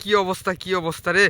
কি অবস্থা কি অবস্থা রে?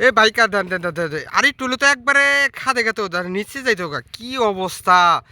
এ, বাইকার, দেন দেন দেন। আরে, টুলু তো একবারে খাদে গেতো নিচে যাইতো গা। কি অবস্থা?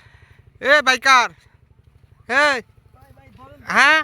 এ, বাইকার! হ্যাঁ? হ্যাঁ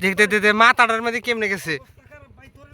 দেখতে দেখতে মাথাটার মধ্যে কেমনে গেছে?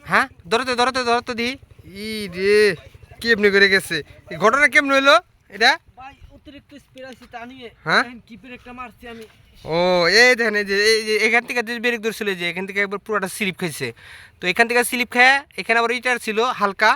হ্যাঁ? ধরতে ধরতে ধরতে দি। ই রে, কেমনে করে গেছে? ঘটনা কেমনে হইল? এটা? তা নিয়ে হ্যাঁ? মারছি আমি। ও এই দেখেন এই যে এই যে এখান থেকে যে ব্রেক ধরছিল যে এখান থেকে একবার পুরোটা স্লিপ খাইছে। তো এখান থেকে স্লিপ খায় এখানে আবার ইটার ছিল হালকা।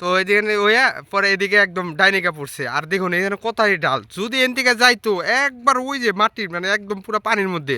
তো এদিকে ওয়া পরে এদিকে একদম ডাইনিকা পড়ছে। আর দেখুন এখানে কোথায় ডাল। যদি এন থেকে যাইতো একবার ওই যে মাটির মানে একদম পুরো পানির মধ্যে।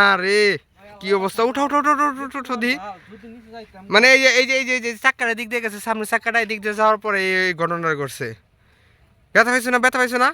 আরে কি অবস্থা? উঠো উঠো উঠো উঠো, উঠো উঠো দি। যাইতাম মানে এই যে এই যে এই যে এই যে চাক্কাটা দিক দিয়ে গেছে সামনে চাক্কাটা এদিক দিয়ে যাওয়ার পরে এই এই ঘটনাটা ঘটছে ব্যথা পাইছো না ব্যথা পাইছো না?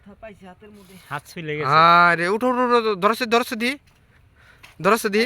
ব্যথা পাইছি হাতের মধ্যে। হাত গেছে। আরে উঠো উঠো ধরছে ধরছে দি। ধরছে দি।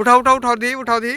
উঠাও উঠাও উঠাও দি উঠাও দি।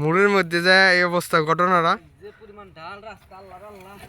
মুড়ের মধ্যে যায় এই অবস্থা ঘটনাটা। যে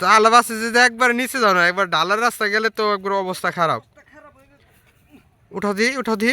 ঢাল রাস্তা যে একবার নিচে যাও না একবার ডালার রাস্তা গেলে তো একবার অবস্থা খারাপ। উঠাও দি উঠাও দি।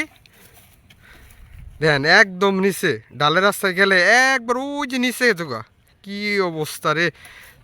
দেন একদম নিচে। ডালের রাস্তায় গেলে একবার ওই যে নিচে গেছো গা। কি অবস্থা রে।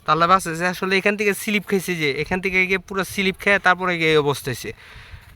তাল্লা বাসে যে আসলে এখান থেকে স্লিপ খেয়েছে যে এখান থেকে গিয়ে পুরো স্লিপ খেয়ে তারপরে গিয়ে এই অবস্থা হয়েছে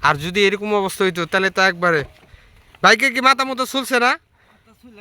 আর যদি এরকম অবস্থা হইতো তাহলে তো একবারে বাইকে কি মাথা মতো চলছে না?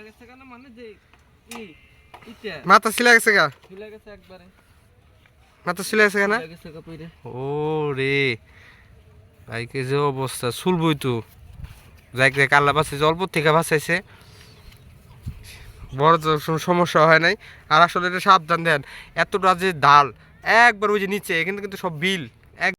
গেছে কেন? মানে মাথা গেছে গা? একবারে। মাথা ছিলে গেছে না ও রে বাইকে যে অবস্থা চুলবই তো যাই যাই কাল্লা বাঁচাইছে অল্প থেকে বাঁচাইছে। বড় সমস্যা হয় নাই। আর আসলে এটা সাবধান দেন, এতটা যে ডাল, একবার ওই যে নিচে, এখানে কিন্তু সব বিল।